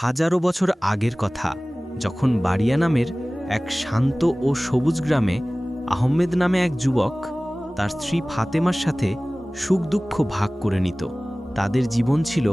হাজারো বছর আগের কথা, যখন বাড়িয়া নামের এক শান্ত ও সবুজ গ্রামে আহমেদ নামে এক যুবক তার স্ত্রী ফাতেমার সাথে সুখ দুঃখ ভাগ করে নিত। তাদের জীবন ছিল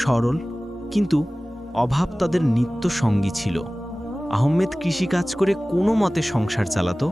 সরল, কিন্তু অভাব তাদের নিত্য সঙ্গী ছিল। আহমেদ কৃষিকাজ করে কোনো মতে সংসার চালাত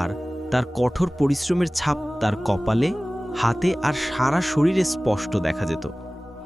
আর তার কঠোর পরিশ্রমের ছাপ তার কপালে, হাতে আর সারা শরীরে স্পষ্ট দেখা যেত।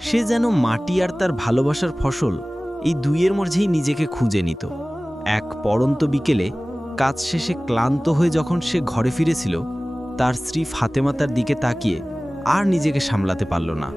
সে যেন মাটি আর তার ভালোবাসার ফসল এই দুইয়ের মধ্যেই নিজেকে খুঁজে নিত। এক পড়ন্ত বিকেলে কাজ শেষে ক্লান্ত হয়ে যখন সে ঘরে ফিরেছিল, তার স্ত্রী ফাতেমা তার দিকে তাকিয়ে আর নিজেকে সামলাতে পারল না।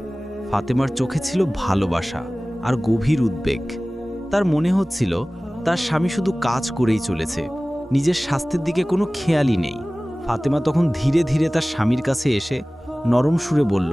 ফাতেমার চোখে ছিল ভালোবাসা আর গভীর উদ্বেগ। তার মনে হচ্ছিল, তার স্বামী শুধু কাজ করেই চলেছে, নিজের স্বাস্থ্যের দিকে কোনো খেয়ালই নেই। ফাতেমা তখন ধীরে ধীরে তার স্বামীর কাছে এসে নরম সুরে বলল,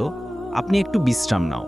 আপনি একটু বিশ্রাম নাও।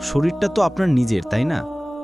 শরীরটা তো আপনার নিজের, তাই না?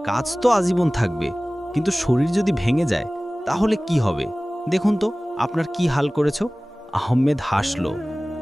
কাজ তো আজীবন থাকবে, কিন্তু শরীর যদি ভেঙে যায়, তাহলে কি হবে? দেখুন তো, আপনার কি হাল করেছ? আহমেদ হাসল।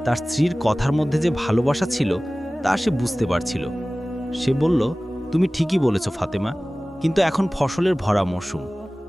তার স্ত্রীর কথার মধ্যে যে ভালোবাসা ছিল, তা সে বুঝতে পারছিল। সে বলল, তুমি ঠিকই বলেছ, ফাতেমা, কিন্তু এখন ফসলের ভরা মরশুম।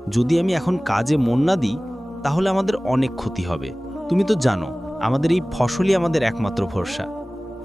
যদি আমি এখন কাজে মন না দিই, তাহলে আমাদের অনেক ক্ষতি হবে। তুমি তো জানো, আমাদের এই ফসলই আমাদের একমাত্র ভরসা।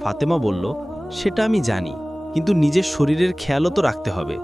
ফাতেমা বলল, সেটা আমি জানি, কিন্তু নিজের শরীরের খেয়ালও তো রাখতে হবে।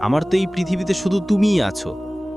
আমার তো এই পৃথিবীতে শুধু তুমিই আছো।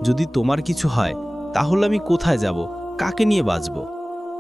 যদি তোমার কিছু হয়, তাহলে আমি কোথায় যাব? কাকে নিয়ে বাঁচব?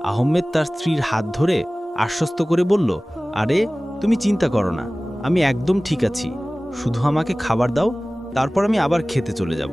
আহমেদ তার স্ত্রীর হাত ধরে আশ্বস্ত করে বলল, আরে, তুমি চিন্তা করো না, আমি একদম ঠিক আছি। শুধু আমাকে খাবার দাও, তারপর আমি আবার খেতে চলে যাব।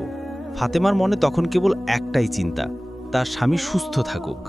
ফাতেমার মনে তখন কেবল একটাই চিন্তা, তার স্বামী সুস্থ থাকুক।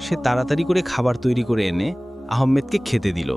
সে তাড়াতাড়ি করে খাবার তৈরি করে এনে আহমেদকে খেতে দিল।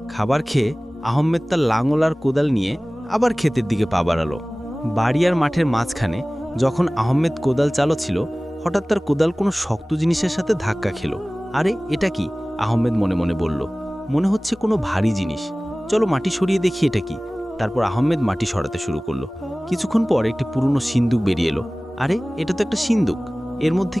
খাবার খেয়ে আহমেদ তার লাঙল আর কোদাল নিয়ে আবার ক্ষেতের দিকে পা বাড়ালো। বাড়িয়ার মাঠের মাঝখানে যখন আহমেদ কোদাল চালাচ্ছিল হঠাৎ তার কোদাল কোনো শক্ত জিনিসের সাথে ধাক্কা খেলো। আরে, এটা কি? আহমেদ মনে মনে বলল, মনে হচ্ছে কোনো ভারী জিনিস। চলো মাটি সরিয়ে দেখি এটা কি। তারপর আহমেদ মাটি সরাতে শুরু করল। কিছুক্ষণ পর একটি পুরনো সিন্দুক বেরিয়ে এলো। আরে, এটা তো একটা সিন্দুক। এর মধ্যে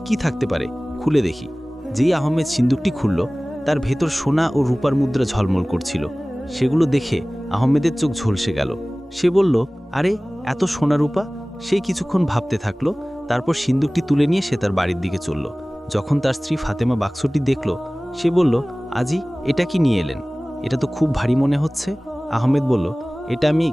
কি থাকতে পারে? খুলে দেখি। যেই আহমেদ সিন্দুকটি খুলল, তার ভেতর সোনা ও রূপার মুদ্রা ঝলমল করছিল। সেগুলো দেখে আহমেদের চোখ ঝলসে গেল। সে বলল, আরে, এত সোনা রূপা? সে কিছুক্ষণ ভাবতে থাকল, তারপর সিন্দুকটি তুলে নিয়ে সে তার বাড়ির দিকে চলল। যখন তার স্ত্রী ফাতেমা বাক্সটি দেখল, সে বলল, আজি, এটা কি নিয়ে এলেন? এটা তো খুব ভারী মনে হচ্ছে। আহমেদ বলল, এটা আমি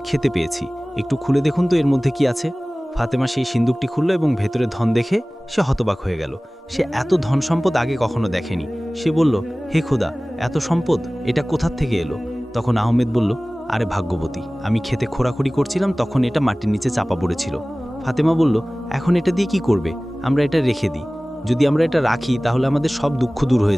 খেতে পেয়েছি। একটু খুলে দেখুন তো এর মধ্যে কি আছে। ফাতেমা সেই সিন্দুকটি খুলল এবং ভেতরে ধন দেখে সে হতবাক হয়ে গেল। সে এত ধন সম্পদ আগে কখনো দেখেনি। সে বলল, হে খোদা, এত সম্পদ, এটা কোথার থেকে এলো? তখন আহমেদ বলল আরে ভাগ্যবতী, আমি খেতে খোরাখুরি করছিলাম, তখন এটা মাটির নিচে চাপা পড়েছিল। ফাতেমা বলল, এখন এটা দিয়ে কি করবে? আমরা এটা রেখে দিই। যদি আমরা এটা রাখি, তাহলে আমাদের সব দুঃখ দূর হয়ে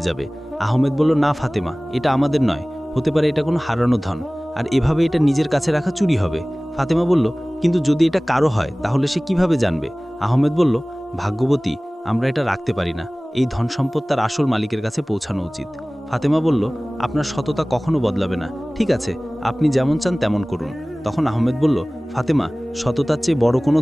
যাবে। আহমেদ বলল, না ফাতেমা, এটা আমাদের নয়। হতে পারে এটা কোনো হারানো ধন। আর এভাবে এটা নিজের কাছে রাখা চুরি হবে। ফাতেমা বলল, কিন্তু যদি এটা কারও হয়, তাহলে সে কীভাবে জানবে? আহমেদ বলল, ভাগ্যবতী, আমরা এটা রাখতে পারি না। এই ধন সম্পদ তার আসল মালিকের কাছে পৌঁছানো উচিত। ফাতেমা বলল, আপনার সততা কখনো বদলাবে না। ঠিক আছে, আপনি যেমন চান তেমন করুন। তখন আহমেদ বলল, ফাতেমা, সততার চেয়ে বড় কোনো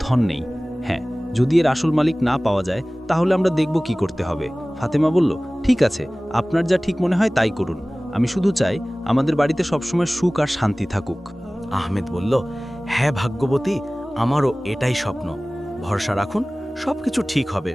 ধন নেই। হ্যাঁ যদি এর আসল মালিক না পাওয়া যায়, তাহলে আমরা দেখব কি করতে হবে। ফাতেমা বলল, ঠিক আছে, আপনার যা ঠিক মনে হয় তাই করুন। আমি শুধু চাই, আমাদের বাড়িতে সবসময় সুখ আর শান্তি থাকুক। আহমেদ বলল হ্যাঁ ভাগ্যবতী, আমারও এটাই স্বপ্ন। ভরসা রাখুন সব কিছু ঠিক হবে।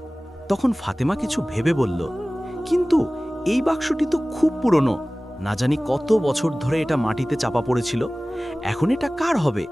তখন ফাতেমা কিছু ভেবে বলল, কিন্তু এই বাক্সটি তো খুব পুরনো। না জানি কত বছর ধরে এটা মাটিতে চাপা পড়েছিল। এখন এটা কার হবে?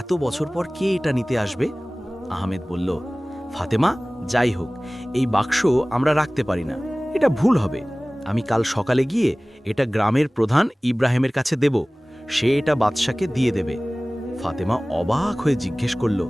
এত বছর পর কে এটা নিতে আসবে? আহমেদ বলল, ফাতেমা, যাই হোক, এই বাক্স আমরা রাখতে পারি না। এটা ভুল হবে। আমি কাল সকালে গিয়ে এটা গ্রামের প্রধান ইব্রাহিমের কাছে দেব। সে এটা বাদশাকে দিয়ে দেবে। ফাতেমা অবাক হয়ে জিজ্ঞেস করল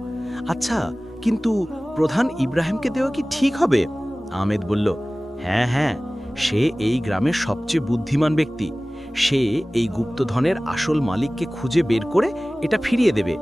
আচ্ছা কিন্তু প্রধান ইব্রাহিমকে দেওয়া কি ঠিক হবে? আহমেদ বলল হ্যাঁ হ্যাঁ সে এই গ্রামের সবচেয়ে বুদ্ধিমান ব্যক্তি। সে এই গুপ্তধনের আসল মালিককে খুঁজে বের করে এটা ফিরিয়ে দেবে।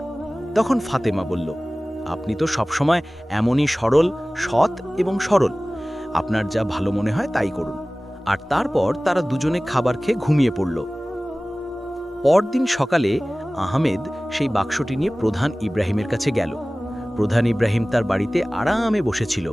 তখন ফাতেমা বলল, আপনি তো সবসময় এমনই সরল, সৎ এবং সরল। আপনার যা ভালো মনে হয় তাই করুন। আর তারপর তারা দুজনে খাবার খেয়ে ঘুমিয়ে পড়ল। পরদিন সকালে আহমেদ সেই বাক্সটি নিয়ে প্রধান ইব্রাহিমের কাছে গেল। প্রধান ইব্রাহিম তার বাড়িতে আরামে বসেছিল।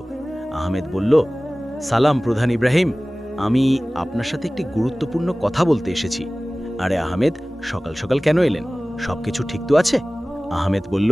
আহমেদ বলল, সালাম প্রধান ইব্রাহিম, আমি আপনার সাথে একটি গুরুত্বপূর্ণ কথা বলতে এসেছি। আরে আহমেদ, সকাল সকাল কেন এলেন? সব কিছু ঠিক তো আছে? আহমেদ বলল,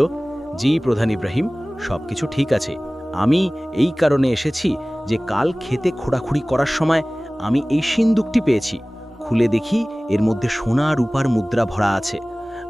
জি প্রধান ইব্রাহিম সব কিছু ঠিক আছে। আমি এই কারণে এসেছি যে কাল খেতে খোঁড়াখুড়ি করার সময় আমি এই সিন্দুকটি পেয়েছি। খুলে দেখি এর মধ্যে সোনা রূপার মুদ্রা ভরা আছে।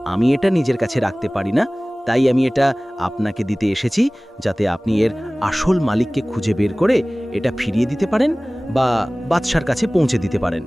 আমি এটা নিজের কাছে রাখতে পারি না তাই আমি এটা আপনাকে দিতে এসেছি যাতে আপনি এর আসল মালিককে খুঁজে বের করে এটা ফিরিয়ে দিতে পারেন বা বাদশার কাছে পৌঁছে দিতে পারেন।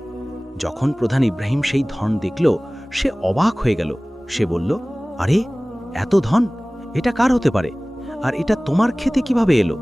যখন প্রধান ইব্রাহিম সেই ধন দেখল, সে অবাক হয়ে গেল। সে বলল, আরে, এত ধন? এটা কার হতে পারে? আর এটা তোমার খেতে কীভাবে এলো?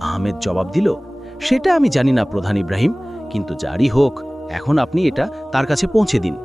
আহমেদ জবাব দিল, সেটা আমি জানি না প্রধান ইব্রাহিম, কিন্তু যারই হোক, এখন আপনি এটা তার কাছে পৌঁছে দিন।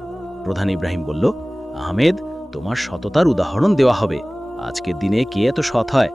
প্রধান ইব্রাহিম বলল, আহমেদ, তোমার সততার উদাহরণ দেওয়া হবে। আজকের দিনে কে এত সৎ হয়?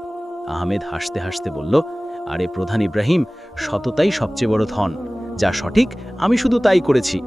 আহমেদ হাসতে হাসতে বলল, আরে প্রধান ইব্রাহিম, সততাই সবচেয়ে বড় ধন। যা সঠিক, আমি শুধু তাই করেছি।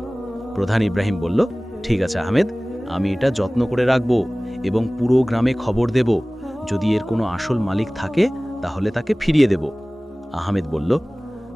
প্রধান ইব্রাহিম বলল, ঠিক আছে আহমেদ, আমি এটা যত্ন করে রাখব এবং পুরো গ্রামে খবর দেব। যদি এর কোনো আসল মালিক থাকে, তাহলে তাকে ফিরিয়ে দেব। আহমেদ বলল,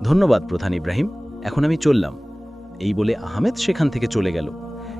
ধন্যবাদ প্রধান ইব্রাহিম, এখন আমি চললাম। এই বলে আহমেদ সেখান থেকে চলে গেল।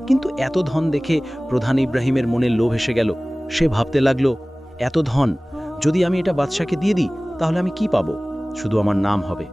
কিন্তু এত ধন দেখে প্রধান ইব্রাহিমের মনে লোভ এসে গেল। সে ভাবতে লাগল এত ধন, যদি আমি এটা বাদশাকে দিয়ে দিই, তাহলে আমি কি পাবো? শুধু আমার নাম হবে।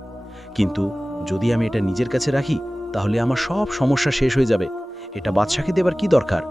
কিন্তু যদি আমি এটা নিজের কাছে রাখি, তাহলে আমার সব সমস্যা শেষ হয়ে যাবে। এটা বাদশাকে দেবার কি দরকার?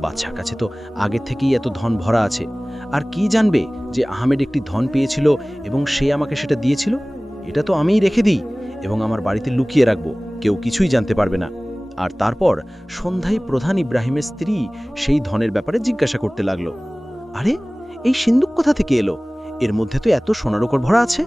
বাদশার কাছে তো আগের থেকেই এত ধন ভরা আছে। আর কি জানবে যে আহমেদ একটি ধন পেয়েছিল এবং সে আমাকে সেটা দিয়েছিল? এটা তো আমিই রেখে দিই এবং আমার বাড়িতে লুকিয়ে রাখব। কেউ কিছুই জানতে পারবে না। আর তারপর সন্ধ্যায় প্রধান ইব্রাহিমের স্ত্রী সেই ধনের ব্যাপারে জিজ্ঞাসা করতে লাগল। আরে এই সিন্দুক কোথা থেকে এলো? এর মধ্যে তো এত সোনার ওপর ভরা আছে।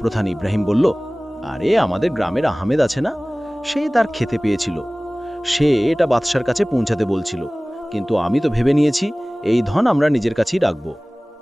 প্রধান ইব্রাহিম বলল, আরে, আমাদের গ্রামের আহমেদ আছে না? সে তার খেতে পেয়েছিল। সে এটা বাদশার কাছে পৌঁছাতে বলছিল। কিন্তু আমি তো ভেবে নিয়েছি, এই ধন আমরা নিজের কাছেই রাখব।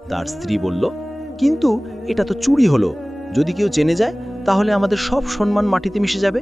তার স্ত্রী বলল, কিন্তু এটা তো চুরি হলো। যদি কেউ জেনে যায়, তাহলে আমাদের সব সম্মান মাটিতে মিশে যাবে।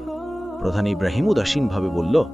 প্রধান ইব্রাহিম উদাসীনভাবে বলল,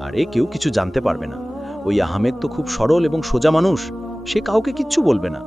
আরে, কেউ কিছু জানতে পারবে না। ওই আহমেদ তো খুব সরল এবং সোজা মানুষ। সে কাউকে কিচ্ছু বলবে না।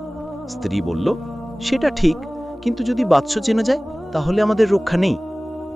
স্ত্রী বলল, সেটা ঠিক, কিন্তু যদি বাদশ জেনে যায়, তাহলে আমাদের রক্ষা নেই।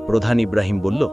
প্রধান ইব্রাহিম বলল,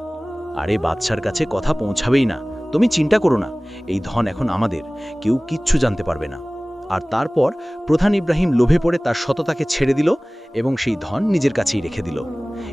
আরে, বাদশার কাছে কথা পৌঁছাবেই না। তুমি চিন্তা করো না, এই ধন এখন আমাদের, কেউ কিচ্ছু জানতে পারবে না। আর তারপর প্রধান ইব্রাহিম লোভে পড়ে তার সততাকে ছেড়ে দিল এবং সেই ধন নিজের কাছেই রেখে দিল।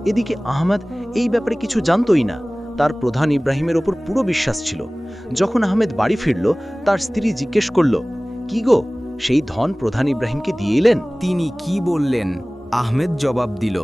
এদিকে আহমদ এই ব্যাপারে কিছু জানতই না। তার প্রধান ইব্রাহিমের ওপর পুরো বিশ্বাস ছিল। যখন আহমেদ বাড়ি ফিরল, তার স্ত্রী জিজ্ঞেস করল, কি গো সেই ধন প্রধান ইব্রাহিমকে দিয়ে এলেন। তিনি কি বললেন? আহমেদ জবাব দিল,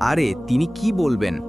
আরে, তিনি কি বলবেন?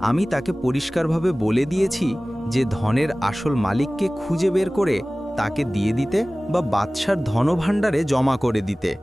আমি তাকে পরিষ্কারভাবে বলে দিয়েছি যে ধনের আসল মালিককে খুঁজে বের করে তাকে দিয়ে দিতে বা বাদশার ধনভাণ্ডারে জমা করে দিতে।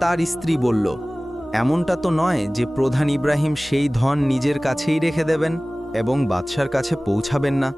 তার স্ত্রী বলল, এমনটা তো নয় যে প্রধান ইব্রাহিম সেই ধন নিজের কাছেই রেখে দেবেন এবং বাদশার কাছে পৌঁছাবেন না।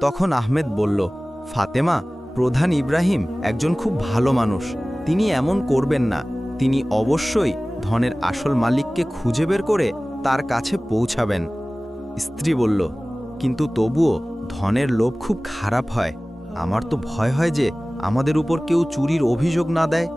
তখন আহমেদ বলল, ফাতেমা প্রধান ইব্রাহিম একজন খুব ভালো মানুষ। তিনি এমন করবেন না। তিনি অবশ্যই ধনের আসল মালিককে খুঁজে বের করে তার কাছে পৌঁছাবেন। স্ত্রী বলল, কিন্তু তবুও ধনের লোভ খুব খারাপ হয়। আমার তো ভয় হয় যে আমাদের উপর কেউ চুরির অভিযোগ না দেয়।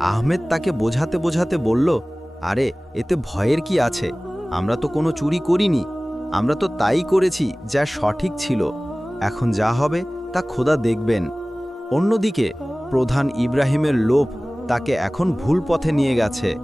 আহমেদ তাকে বোঝাতে বোঝাতে বলল, আরে, এতে ভয়ের কি আছে? আমরা তো কোনো চুরি করিনি। আমরা তো তাই করেছি যা সঠিক ছিল। এখন যা হবে তা খোদা দেখবেন। অন্যদিকে, প্রধান ইব্রাহিমের লোভ তাকে এখন ভুল পথে নিয়ে গেছে।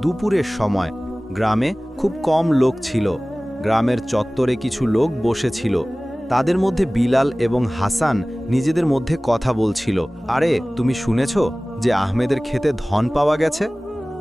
দুপুরের সময়, গ্রামে খুব কম লোক ছিল। গ্রামের চত্বরে কিছু লোক বসেছিল। তাদের মধ্যে বিলাল এবং হাসান নিজেদের মধ্যে কথা বলছিল। আরে, তুমি শুনেছ যে আহমেদের খেতে ধন পাওয়া গেছে?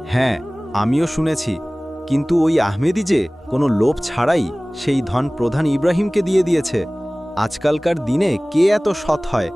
হ্যাঁ আমিও শুনেছি। কিন্তু ওই আহমেদি যে কোনো লোভ ছাড়াই সেই ধন প্রধান ইব্রাহিমকে দিয়ে দিয়েছে। আজকালকার দিনে কে এত সৎ হয়?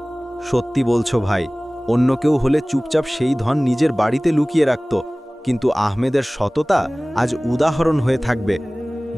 সত্যি বলছো ভাই, অন্য কেউ হলে চুপচাপ সেই ধন নিজের বাড়িতে লুকিয়ে রাখত, কিন্তু আহমেদের সততা আজ উদাহরণ হয়ে থাকবে।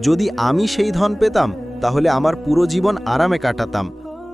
যদি আমি সেই ধন পেতাম, তাহলে আমার পুরো জীবন আরামে কাটাতাম।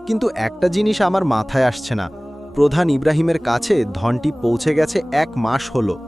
কিন্তু একটা জিনিস আমার মাথায় আসছে না। প্রধান ইব্রাহিমের কাছে ধনটি পৌঁছে গেছে এক মাস হলো।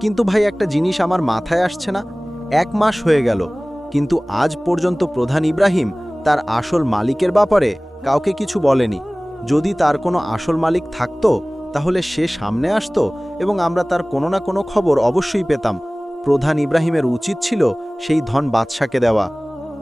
কিন্তু ভাই, একটা জিনিস আমার মাথায় আসছে না। এক মাস হয়ে গেল। কিন্তু আজ পর্যন্ত প্রধান ইব্রাহিম তার আসল মালিকের ব্যাপারে কাউকে কিছু বলেনি। যদি তার কোনো আসল মালিক থাকতো, তাহলে সে সামনে আসতো এবং আমরা তার কোনো না কোনো খবর অবশ্যই পেতাম। প্রধান ইব্রাহিমের উচিত ছিল সেই ধন বাদশাকে দেওয়া।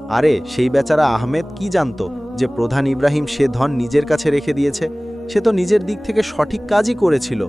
আরে, সেই বেচারা আহমেদ কি জানত যে প্রধান ইব্রাহিম সে ধন নিজের কাছে রেখে দিয়েছে? সে তো নিজের দিক থেকে সঠিক কাজই করেছিল।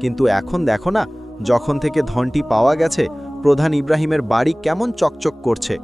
কিন্তু এখন দেখো না, যখন থেকে ধনটি পাওয়া গেছে, প্রধান ইব্রাহিমের বাড়ি কেমন চকচক করছে।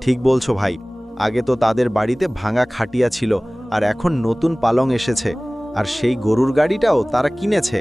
ঠিক বলছো ভাই, আগে তো তাদের বাড়িতে ভাঙা খাটিয়া ছিল আর এখন নতুন পালং এসেছে। আর সেই গরুর গাড়িটাও তারা কিনেছে।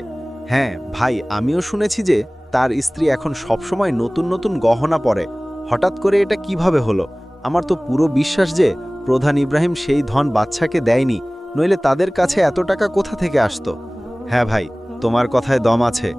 হ্যাঁ ভাই, আমিও শুনেছি যে তার স্ত্রী এখন সবসময় নতুন নতুন গহনা পরে। হঠাৎ করে এটা কীভাবে হলো? আমার তো পুরো বিশ্বাস যে প্রধান ইব্রাহিম সেই ধন বাচ্চাকে দেয়নি, নইলে তাদের কাছে এত টাকা কোথা থেকে আসতো? হ্যাঁ ভাই, তোমার কথায় দম আছে।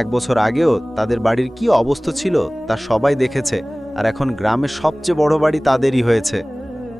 এক বছর আগেও তাদের বাড়ির কি অবস্থা ছিল তা সবাই দেখেছে, আর এখন গ্রামের সবচেয়ে বড় বাড়ি তাদেরই হয়েছে।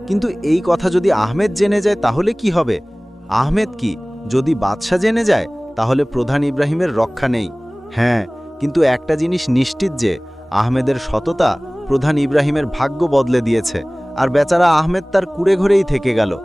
কিন্তু এই কথা যদি আহমেদ জেনে যায়, তাহলে কি হবে? আহমেদ কি? যদি বাদশা জেনে যায়, তাহলে প্রধান ইব্রাহিমের রক্ষা নেই। হ্যাঁ কিন্তু একটা জিনিস নিশ্চিত যে, আহমেদের সততা প্রধান ইব্রাহিমের ভাগ্য বদলে দিয়েছে, আর বেচারা আহমেদ তার কুড়ে ঘরেই থেকে গেল।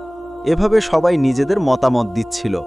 এভাবে সবাই নিজেদের মতামত দিচ্ছিল।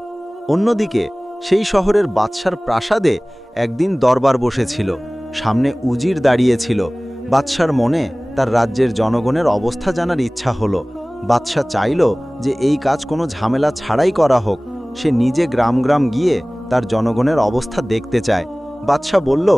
অন্যদিকে, সেই শহরের বাদশার প্রাসাদে একদিন দরবার বসেছিল, সামনে উজির দাঁড়িয়েছিল। বাদশার মনে তার রাজ্যের জনগণের অবস্থা জানার ইচ্ছা হলো। বাদশা চাইল যে এই কাজ কোনো ঝামেলা ছাড়াই করা হোক। সে নিজে গ্রাম গ্রাম গিয়ে তার জনগণের অবস্থা দেখতে চায়। বাদশা বলল,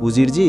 উজিরজি,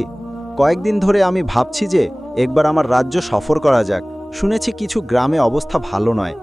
কয়েকদিন ধরে আমি ভাবছি যে একবার আমার রাজ্য সফর করা যাক। শুনেছি কিছু গ্রামে অবস্থা ভালো নয়।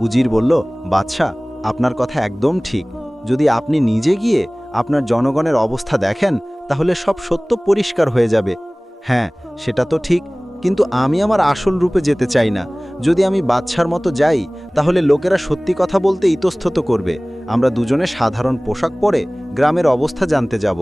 উজির বলল বাদশা আপনার কথা একদম ঠিক। যদি আপনি নিজে গিয়ে আপনার জনগণের অবস্থা দেখেন, তাহলে সব সত্য পরিষ্কার হয়ে যাবে। হ্যাঁ সেটা তো ঠিক কিন্তু আমি আমার আসল রূপে যেতে চাই না। যদি আমি বাচ্চার মতো যাই, তাহলে লোকেরা সত্যি কথা বলতে ইতস্তত করবে। আমরা দুজনে সাধারণ পোশাক পরে গ্রামের অবস্থা জানতে যাব।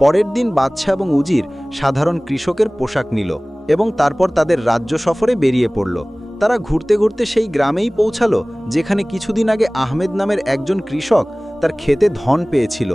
পরের দিন বাদশা এবং উজির সাধারণ কৃষকের পোশাক নিল এবং তারপর তাদের রাজ্য সফরে বেরিয়ে পড়ল। তারা ঘুরতে ঘুরতে সেই গ্রামেই পৌঁছালো, যেখানে কিছুদিন আগে আহমেদ নামের একজন কৃষক তার খেতে ধন পেয়েছিল।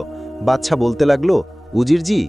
বাচ্চা বলতে লাগল, উজিরজি,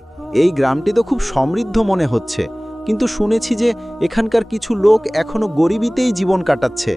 এই গ্রামটি তো খুব সমৃদ্ধ মনে হচ্ছে। কিন্তু শুনেছি যে এখানকার কিছু লোক এখনও গরিবিতেই জীবন কাটাচ্ছে।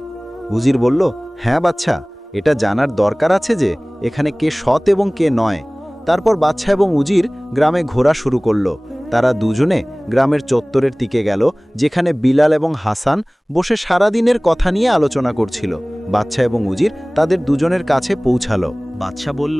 উজির বলল হ্যাঁ বাচ্চা, এটা জানার দরকার আছে যে এখানে কে সৎ এবং কে নয়। তারপর বাচ্চা এবং উজির গ্রামে ঘোরা শুরু করল। তারা দুজনে গ্রামের চত্বরের দিকে গেল, যেখানে বিলাল এবং হাসান বসে সারাদিনের কথা নিয়ে আলোচনা করছিল। বাচ্চা এবং উজির তাদের দুজনের কাছে পৌঁছালো। বাচ্চা বলল,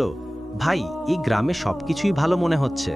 ভাই, এই গ্রামে সবকিছুই ভালো মনে হচ্ছে।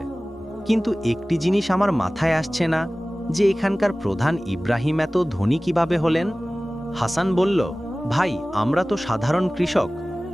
কিন্তু একটি জিনিস আমার মাথায় আসছে না যে এখানকার প্রধান ইব্রাহিম এত ধনী কীভাবে হলেন? হাসান বলল, ভাই, আমরা তো সাধারণ কৃষক,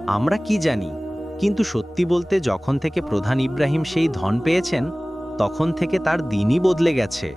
আমরা কি জানি? কিন্তু সত্যি বলতে যখন থেকে প্রধান ইব্রাহিম সেই ধন পেয়েছেন, তখন থেকে তার দিনই বদলে গেছে।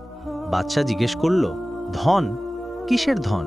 বাচ্চা জিজ্ঞেস করল, ধন? কিসের ধন?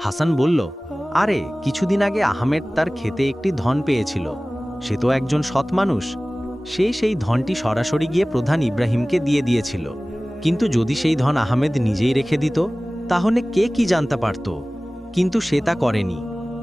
হাসান বলল, আরে, কিছুদিন আগে আহমেদ তার খেতে একটি ধন পেয়েছিল। সে তো একজন সৎ মানুষ। সে সেই ধনটি সরাসরি গিয়ে প্রধান ইব্রাহিমকে দিয়ে দিয়েছিল। কিন্তু যদি সেই ধন আহমেদ নিজেই রেখে দিত, তাহলে কে কি জানতে পারত? কিন্তু সে তা করেনি।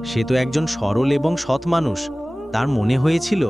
সে তো একজন সরল এবং সৎ মানুষ। তার মনে হয়েছিল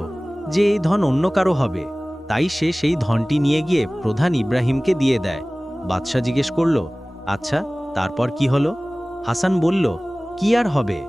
যে এই ধন অন্য কারও হবে। তাই সে সেই ধনটি নিয়ে গিয়ে প্রধান ইব্রাহিমকে দিয়ে দেয়। বাদশাহ জিজ্ঞেস করল আচ্ছা তারপর কি হলো? হাসান বলল, কি আর হবে?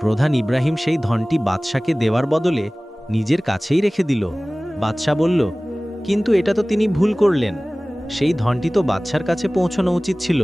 প্রধান ইব্রাহিম সেই ধনটি বাদশাকে দেওয়ার বদলে নিজের কাছেই রেখে দিল। বাদশাহ বলল, কিন্তু এটা তো তিনি ভুল করলেন। সেই ধনটি তো বাদশার কাছে পৌঁছানো উচিত ছিল।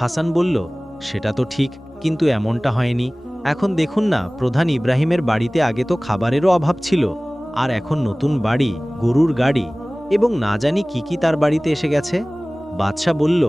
হাসান বলল, সেটা তো ঠিক, কিন্তু এমনটা হয়নি। এখন দেখুন না, প্রধান ইব্রাহিমের বাড়িতে আগে তো খাবারেরও অভাব ছিল, আর এখন নতুন বাড়ি, গরুর গাড়ি, এবং না জানি কি কি তার বাড়িতে এসে গেছে। বাদশাহ বলল,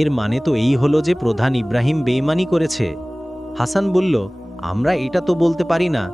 এর মানে তো এই হলো যে প্রধান ইব্রাহিম বেইমানি করেছে। হাসান বলল, আমরা এটা তো বলতে পারি না,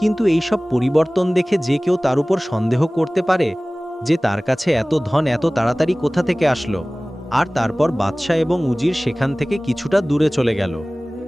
কিন্তু এইসব পরিবর্তন দেখে যে কেউ তার উপর সন্দেহ করতে পারে যে তার কাছে এত ধন এত তাড়াতাড়ি কোথা থেকে আসলো? আর তারপর বাদশাহ এবং উজির সেখান থেকে কিছুটা দূরে চলে গেল।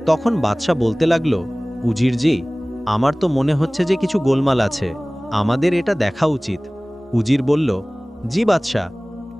তখন বাদশাহ বলতে লাগল, উজির জি, আমার তো মনে হচ্ছে যে কিছু গোলমাল আছে। আমাদের এটা দেখা উচিত। উজির বলল, জি বাদশাহ,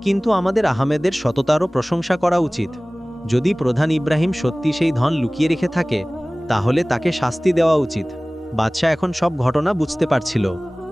কিন্তু আমাদের আহমেদের সততারও প্রশংসা করা উচিত। যদি প্রধান ইব্রাহিম সত্যি সেই ধন লুকিয়ে রেখে থাকে, তাহলে তাকে শাস্তি দেওয়া উচিত। বাদশাহ এখন সব ঘটনা বুঝতে পারছিল।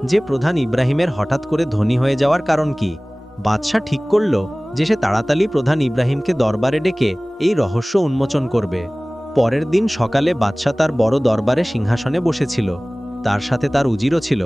যে প্রধান ইব্রাহিমের হঠাৎ করে ধনী হয়ে যাওয়ার কারণ কি? বাদশাহ ঠিক করল যে সে তাড়াতাড়ি প্রধান ইব্রাহিমকে দরবারে ডেকে এই রহস্য উন্মোচন করবে। পরের দিন সকালে বাদশাহ তার বড় দরবারে সিংহাসনে বসেছিল। তার সাথে তার উজিরও ছিল।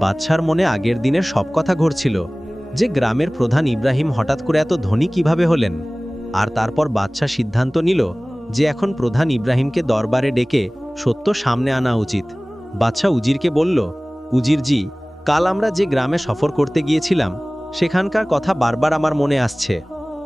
বাদশার মনে আগের দিনের সব কথা ঘটছিল যে গ্রামের প্রধান ইব্রাহিম হঠাৎ করে এত ধনী কীভাবে হলেন? আর তারপর বাদশাহ সিদ্ধান্ত নিল যে এখন প্রধান ইব্রাহিমকে দরবারে ডেকে সত্য সামনে আনা উচিত। বাদশাহ উজিরকে বলল উজিরজি, কাল আমরা যে গ্রামে সফর করতে গিয়েছিলাম, সেখানকার কথা বারবার আমার মনে আসছে।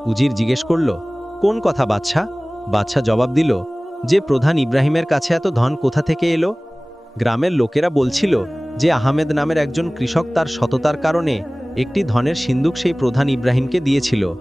উজির জিজ্ঞেস করল, কোন কথা বাচ্চা বাচ্চা জবাব দিল, যে প্রধান ইব্রাহিমের কাছে এত ধন কোথা থেকে এলো? গ্রামের লোকেরা বলছিল যে আহমেদ নামের একজন কৃষক তার সততার কারণে একটি ধনের সিন্দুক সেই প্রধান ইব্রাহিমকে দিয়েছিল।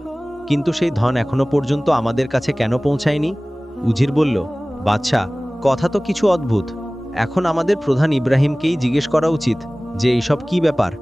কিন্তু সেই ধন এখনও পর্যন্ত আমাদের কাছে কেন পৌঁছায়নি? উজির বলল বাচ্চা কথা তো কিছু অদ্ভুত। এখন আমাদের প্রধান ইব্রাহিমকেই জিজ্ঞেস করা উচিত যে এইসব কি ব্যাপার।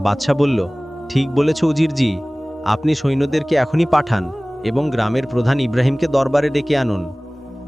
বাদশা বলল, ঠিক বলেছ উজিরজি, আপনি সৈন্যদেরকে এখনই পাঠান এবং গ্রামের প্রধান ইব্রাহিমকে দরবারে ডেকে আনুন।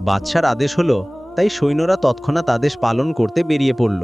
বাদশার আদেশ হলো, তাই সৈন্যরা তৎক্ষণাৎ আদেশ পালন করতে বেরিয়ে পড়ল।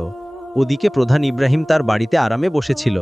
ওদিকে প্রধান ইব্রাহিম তার বাড়িতে আরামে বসেছিল।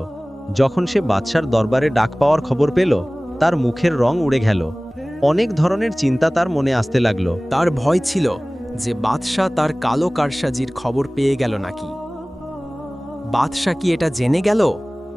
যখন সে বাদশার দরবারে ডাক পাওয়ার খবর পেল, তার মুখের রং উড়ে গেল। অনেক ধরনের চিন্তা তার মনে আসতে লাগল। তার ভয় ছিল। যে বাদশাহ তার কালো কারসাজির খবর পেয়ে গেল নাকি? বাদশাহ কি এটা জেনে গেল?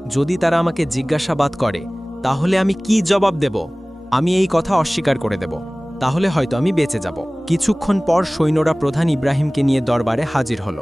যদি তারা আমাকে জিজ্ঞাসাবাদ করে, তাহলে আমি কি জবাব দেব? আমি এই কথা অস্বীকার করে দেব। তাহলে হয়তো আমি বেঁচে যাব। কিছুক্ষণ পর সৈন্যরা প্রধান ইব্রাহিমকে নিয়ে দরবারে হাজির হল।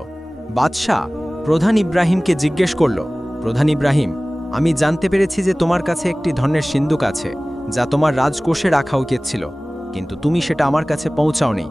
বাদশাহ, প্রধান ইব্রাহিমকে জিজ্ঞেস করল, প্রধান ইব্রাহিম, আমি জানতে পেরেছি যে তোমার কাছে একটি ধরনের সিন্দুক আছে, যা তোমার রাজকোষে রাখা উচিত ছিল। কিন্তু তুমি সেটা আমার কাছে পৌঁছাওনি।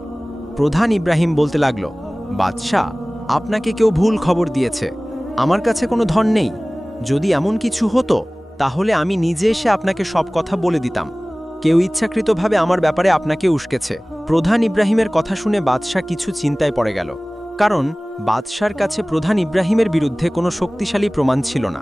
প্রধান ইব্রাহিম বলতে লাগল, বাদশাহ, আপনাকে কেউ ভুল খবর দিয়েছে। আমার কাছে কোনো ধন নেই। যদি এমন কিছু হতো, তাহলে আমি নিজে এসে আপনাকে সব কথা বলে দিতাম। কেউ ইচ্ছাকৃতভাবে আমার ব্যাপারে আপনাকে উস্কেছে। প্রধান ইব্রাহিমের কথা শুনে বাদশাহ কিছু চিন্তায় পড়ে গেল। কারণ, বাদশার কাছে প্রধান ইব্রাহিমের বিরুদ্ধে কোনো শক্তিশালী প্রমাণ ছিল না।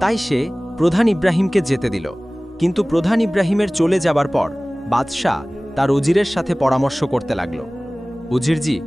তাই সে প্রধান ইব্রাহিমকে যেতে দিল। কিন্তু প্রধান ইব্রাহিমের চলে যাবার পর, বাদশাহ তার উজিরের সাথে পরামর্শ করতে লাগল। উজিরজি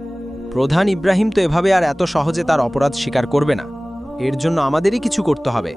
প্রধান ইব্রাহিম তো এভাবে আর এত সহজে তার অপরাধ স্বীকার করবে না। এর জন্য আমাদেরই কিছু করতে হবে।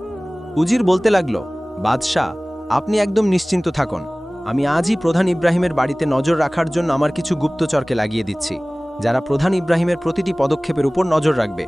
উজির বলতে লাগল, বাদশাহ, আপনি একদম নিশ্চিন্ত থাকুন। আমি আজই প্রধান ইব্রাহিমের বাড়িতে নজর রাখার জন্য আমার কিছু গুপ্তচরকে লাগিয়ে দিচ্ছি, যারা প্রধান ইব্রাহিমের প্রতিটি পদক্ষেপের উপর নজর রাখবে।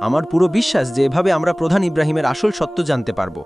আমার পুরো বিশ্বাস যে এভাবে আমরা প্রধান ইব্রাহিমের আসল সত্য জানতে পারব।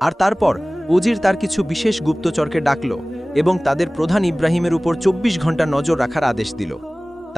আর তারপর, উজির তার কিছু বিশেষ গুপ্তচরকে ডাকল এবং তাদের প্রধান ইব্রাহিমের উপর চব্বিশ ঘণ্টা নজর রাখার আদেশ দিল।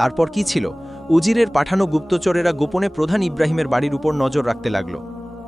তারপর কি ছিল? উজিরের পাঠানো গুপ্তচরেরা গোপনে প্রধান ইব্রাহিমের বাড়ির উপর নজর রাখতে লাগল।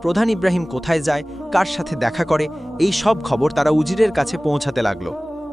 প্রধান ইব্রাহিম কোথায় যায়, কার সাথে দেখা করে, এই সব খবর তারা উজিরের কাছে পৌঁছাতে লাগল।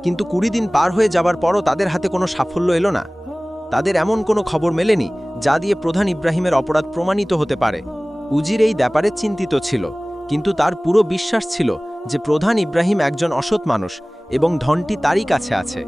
কিন্তু কুড়ি দিন পার হয়ে যাবার পরও তাদের হাতে কোনো সাফল্য এলো না। তাদের এমন কোনো খবর মেলেনি, যা দিয়ে প্রধান ইব্রাহিমের অপরাধ প্রমাণিত হতে পারে। উজির এই ব্যাপারে চিন্তিত ছিল, কিন্তু তার পুরো বিশ্বাস ছিল যে প্রধান ইব্রাহিম একজন অসৎ মানুষ এবং ধনটি তারই কাছে আছে।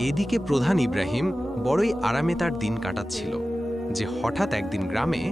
এদিকে প্রধান ইব্রাহিম বড়ই আরামে তার দিন কাটাচ্ছিল, যে হঠাৎ একদিন গ্রামে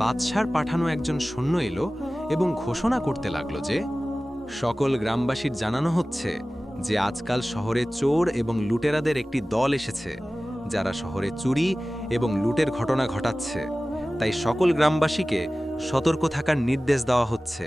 বাদশার পাঠানো একজন সৈন্য এলো এবং ঘোষণা করতে লাগল যে, সকল গ্রামবাসীর জানানো হচ্ছে যে আজকাল শহরে চোর এবং লুটেরাদের একটি দল এসেছে, যারা শহরে চুরি এবং লুটের ঘটনা ঘটাচ্ছে। তাই সকল গ্রামবাসীকে সতর্ক থাকার নির্দেশ দেওয়া হচ্ছে।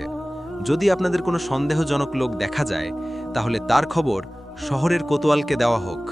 যদি আপনাদের কোনো সন্দেহজনক লোক দেখা যায়, তাহলে তার খবর শহরের কোতোয়ালকে দেওয়া হোক।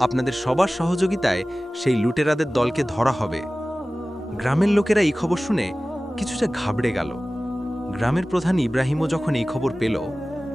আপনাদের সবার সহযোগিতায় সেই লুটেরাদের দলকে ধরা হবে। গ্রামের লোকেরা এই খবর শুনে কিছুটা ঘাবড়ে গেল। গ্রামের প্রধান ইব্রাহিমও যখন এই খবর পেল,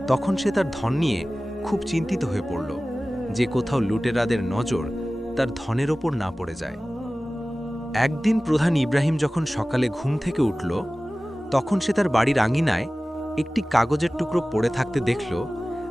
তখন সে তার ধন নিয়ে খুব চিন্তিত হয়ে পড়ল যে কোথাও লুটেরাদের নজর তার ধনের ওপর না পড়ে যায়। একদিন প্রধান ইব্রাহিম যখন সকালে ঘুম থেকে উঠল, তখন সে তার বাড়ির আঙিনায় একটি কাগজের টুকরো পড়ে থাকতে দেখল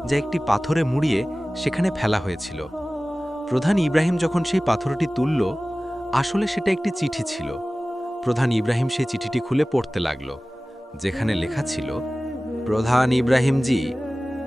যা একটি পাথরে মুড়িয়ে সেখানে ফেলা হয়েছিল। প্রধান ইব্রাহিম যখন সেই পাথরটি তুলল, আসলে সেটা একটি চিঠি ছিল। প্রধান ইব্রাহিম সেই চিঠিটি খুলে পড়তে লাগল, যেখানে লেখা ছিল, প্রধান ইব্রাহিমজি,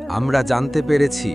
আমরা জানতে পেরেছি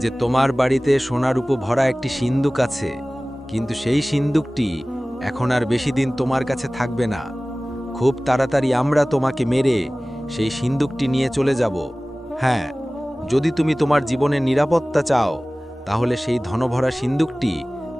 যে তোমার বাড়িতে সোনার উপ ভরা একটি সিন্দুক আছে, কিন্তু সেই সিন্দুকটি এখন আর বেশি দিন তোমার কাছে থাকবে না। খুব তাড়াতাড়ি আমরা তোমাকে মেরে সেই সিন্দুকটি নিয়ে চলে যাব। হ্যাঁ যদি তুমি তোমার জীবনের নিরাপত্তা চাও তাহলে সেই ধনভরা সিন্দুকটি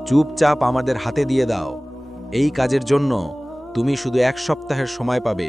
চুপচাপ আমাদের হাতে দিয়ে দাও। এই কাজের জন্য তুমি শুধু এক সপ্তাহের সময় পাবে।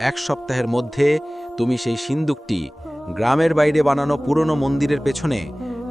এক সপ্তাহের মধ্যে তুমি সেই সিন্দুকটি গ্রামের বাইরে বানানো পুরনো মন্দিরের পেছনে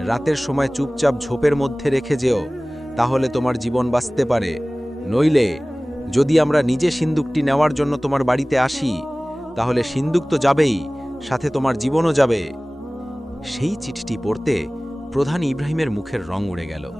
রাতের সময় চুপচাপ ঝোপের মধ্যে রেখে যেও, তাহলে তোমার জীবন বাঁচতে পারে। নইলে যদি আমরা নিজে সিন্দুকটি নেওয়ার জন্য তোমার বাড়িতে আসি, তাহলে সিন্দুক তো যাবেই, সাথে তোমার জীবনও যাবে। সেই চিঠিটি পড়তে প্রধান ইব্রাহিমের মুখের রং উড়ে গেল।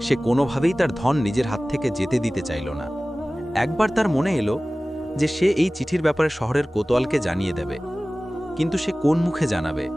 সে কোনোভাবেই তার ধন নিজের হাত থেকে যেতে দিতে চাইল না। একবার তার মনে এলো যে সে এই চিঠির ব্যাপারে শহরের কোতোয়ালকে জানিয়ে দেবে। কিন্তু সে কোন মুখে জানাবে?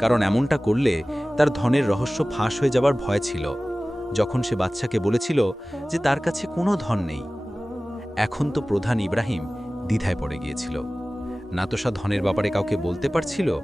কারণ এমনটা করলে তার ধনের রহস্য ফাঁস হয়ে যাবার ভয় ছিল। যখন সে বাচ্চাকে বলেছিল যে তার কাছে কোনো ধন নেই। এখন তো প্রধান ইব্রাহিম দ্বিধায় পড়ে গিয়েছিল। না তো সা ধনের ব্যাপারে কাউকে বলতে পারছিল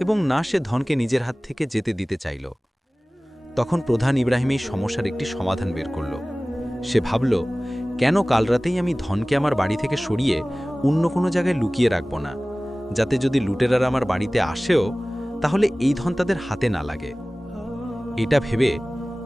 এবং না সে ধনকে নিজের হাত থেকে যেতে দিতে চাইল। তখন প্রধান ইব্রাহিম এই সমস্যার একটি সমাধান বের করল। সে ভাবল, কেন কাল রাতেই আমি ধনকে আমার বাড়ি থেকে সরিয়ে অন্য কোনো জায়গায় লুকিয়ে রাখব না? যাতে যদি লুটেরারা আমার বাড়িতে আসেও, তাহলে এই ধন তাদের হাতে না লাগে। এটা ভেবে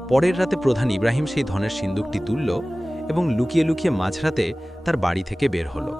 পরের রাতে প্রধান ইব্রাহিম সেই ধনের সিন্দুকটি তুলল এবং লুকিয়ে লুকিয়ে মাঝরাতে তার বাড়ি থেকে বের হলো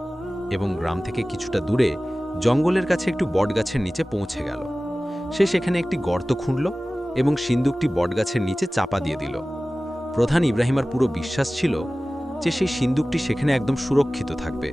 এবং গ্রাম থেকে কিছুটা দূরে জঙ্গলের কাছে একটু বটগাছের নিচে পৌঁছে গেল। সে সেখানে একটি গর্ত খুঁড়ল এবং সিন্দুকটি বটগাছের নিচে চাপা দিয়ে দিল। প্রধান ইব্রাহিমার পুরো বিশ্বাস ছিল যে সেই সিন্দুকটি সেখানে একদম সুরক্ষিত থাকবে,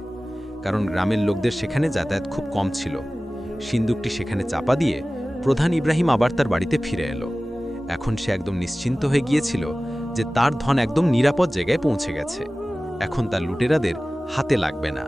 কারণ গ্রামের লোকদের সেখানে যাতায়াত খুব কম ছিল। সিন্দুকটি সেখানে চাপা দিয়ে প্রধান ইব্রাহিম আবার তার বাড়িতে ফিরে এলো। এখন সে একদম নিশ্চিন্ত হয়ে গিয়েছিল যে তার ধন একদম নিরাপদ জায়গায় পৌঁছে গেছে। এখন তার লুটেরাদের হাতে লাগবে না।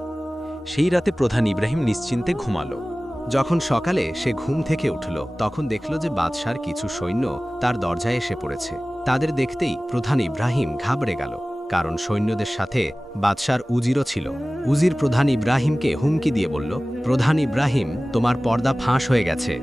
সেই রাতে প্রধান ইব্রাহিম নিশ্চিন্তে ঘুমালো। যখন সকালে সে ঘুম থেকে উঠল, তখন দেখল যে বাদশার কিছু সৈন্য তার দরজায় এসে পড়েছে। তাদের দেখতেই প্রধান ইব্রাহিম ঘাবড়ে গেল, কারণ সৈন্যদের সাথে বাদশার উজিরও ছিল। উজির প্রধান ইব্রাহিমকে হুমকি দিয়ে বলল, প্রধান ইব্রাহিম, তোমার পর্দা ফাঁস হয়ে গেছে।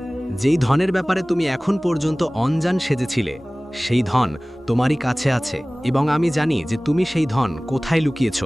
যেই ধনের ব্যাপারে তুমি এখন পর্যন্ত অনজান সেজেছিলে, সেই ধন তোমারই কাছে আছে, এবং আমি জানি যে তুমি সেই ধন কোথায় লুকিয়েছ।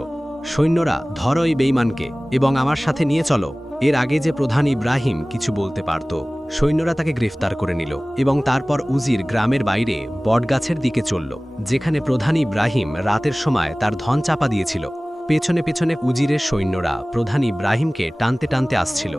সৈন্যরা ধরো এই বেইমানকে এবং আমার সাথে নিয়ে চলো। এর আগে যে প্রধান ইব্রাহিম কিছু বলতে পারত, সৈন্যরা তাকে গ্রেফতার করে নিল এবং তারপর উজির গ্রামের বাইরে বটগাছের দিকে চলল, যেখানে প্রধান ইব্রাহিম রাতের সময় তার ধন চাপা দিয়েছিল। পেছনে পেছনে উজিরের সৈন্যরা প্রধান ইব্রাহিমকে টানতে টানতে আসছিল।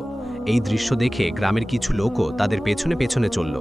এই দৃশ্য দেখে গ্রামের কিছু লোকও তাদের পেছনে পেছনে চলল।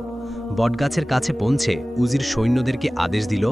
বটগাছের কাছে পৌঁছে উজির সৈন্যদেরকে আদেশ দিল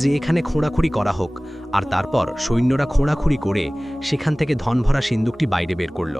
যে এখানে খোঁড়াখুঁড়ি করা হোক, আর তারপর সৈন্যরা খোঁড়াখুঁড়ি করে সেখান থেকে ধনভরা সিন্দুকটি বাইরে বের করল।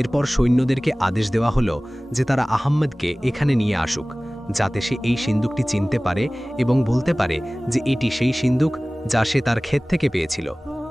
এরপর সৈন্যদেরকে আদেশ দেওয়া হলো যে তারা আহম্মদকে এখানে নিয়ে আসুক, যাতে সে এই সিন্দুকটি চিনতে পারে এবং বলতে পারে যে এটি সেই সিন্দুক যা সে তার ক্ষেত থেকে পেয়েছিল।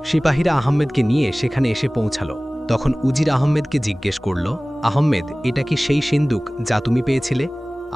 সিপাহীরা আহমেদকে নিয়ে সেখানে এসে পৌঁছালো। তখন উজির আহমেদকে জিজ্ঞেস করল আহমেদ এটা কি সেই সিন্দুক যা তুমি পেয়েছিলে?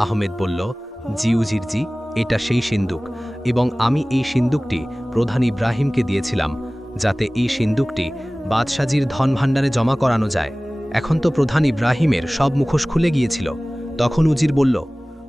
আহমেদ বলল, জি উজির জি, এটা সেই সিন্দুক এবং আমি এই সিন্দুকটি প্রধান ইব্রাহিমকে দিয়েছিলাম, যাতে এই সিন্দুকটি বাদশাজির ধন ভাণ্ডারে জমা করানো যায়। এখন তো প্রধান ইব্রাহিমের সব মুখোশ খুলে গিয়েছিল। তখন উজির বলল,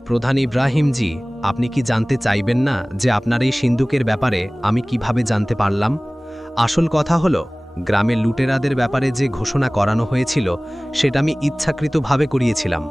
প্রধান ইব্রাহিম জি আপনি কি জানতে চাইবেন না যে আপনার এই সিন্দুকের ব্যাপারে আমি কীভাবে জানতে পারলাম? আসল কথা হলো, গ্রামের লুটেরাদের ব্যাপারে যে ঘোষণা করানো হয়েছিল, সেটা আমি ইচ্ছাকৃতভাবে করিয়েছিলাম।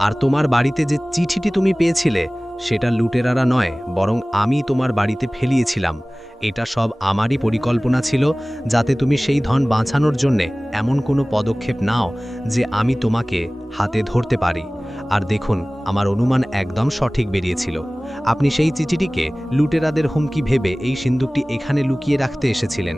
আর তোমার বাড়িতে যে চিঠিটি তুমি পেয়েছিলে সেটা লুটেরারা নয়, বরং আমি তোমার বাড়িতে ফেলিয়েছিলাম। এটা সব আমারই পরিকল্পনা ছিল, যাতে তুমি সেই ধন বাঁচানোর জন্যে এমন কোনো পদক্ষেপ নাও যে আমি তোমাকে হাতে ধরতে পারি। আর দেখুন, আমার অনুমান একদম সঠিক বেরিয়েছিল। আপনি সেই চিঠিটিকে লুটেরাদের হুমকি ভেবে এই সিন্দুকটি এখানে লুকিয়ে রাখতে এসেছিলেন।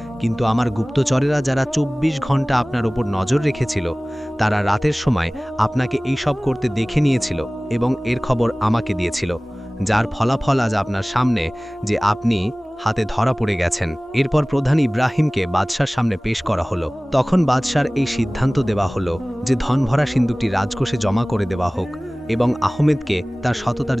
কিন্তু আমার গুপ্তচরেরা যারা চব্বিশ ঘণ্টা আপনার ওপর নজর রেখেছিল, তারা রাতের সময় আপনাকে এই সব করতে দেখে নিয়েছিল এবং এর খবর আমাকে দিয়েছিল, যার ফলাফল আজ আপনার সামনে যে আপনি হাতে ধরা পড়ে গেছেন। এরপর প্রধান ইব্রাহিমকে বাদশার সামনে পেশ করা হলো। তখন বাদশার এই সিদ্ধান্ত দেওয়া হলো যে ধনভরা সিন্দুকটি রাজকোষে জমা করে দেওয়া হোক। এবং আহমেদকে তার সততার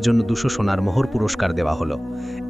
জন্য দুশো সোনার মোহর পুরস্কার দেওয়া হলো।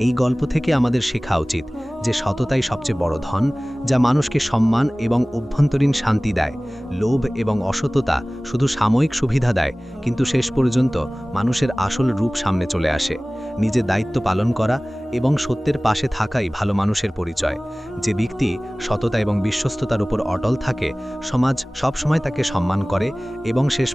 এই গল্প থেকে আমাদের শেখা উচিত যে সততাই সবচেয়ে বড় ধন, যা মানুষকে সম্মান এবং অভ্যন্তরীণ শান্তি দেয়। লোভ এবং অসততা শুধু সাময়িক সুবিধা দেয়, কিন্তু শেষ পর্যন্ত মানুষের আসল রূপ সামনে চলে আসে। নিজের দায়িত্ব পালন করা এবং সত্যের পাশে থাকাই ভালো মানুষের পরিচয়। যে ব্যক্তি সততা এবং বিশ্বস্ততার উপর অটল থাকে, সমাজ সবসময় তাকে সম্মান করে এবং শেষ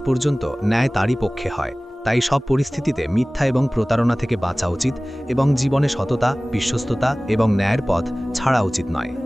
পর্যন্ত ন্যায় তারই পক্ষে হয়। তাই সব পরিস্থিতিতে মিথ্যা এবং প্রতারণা থেকে বাঁচা উচিত এবং জীবনে সততা, বিশ্বস্ততা এবং ন্যায়ের পথ ছাড়া উচিত নয়।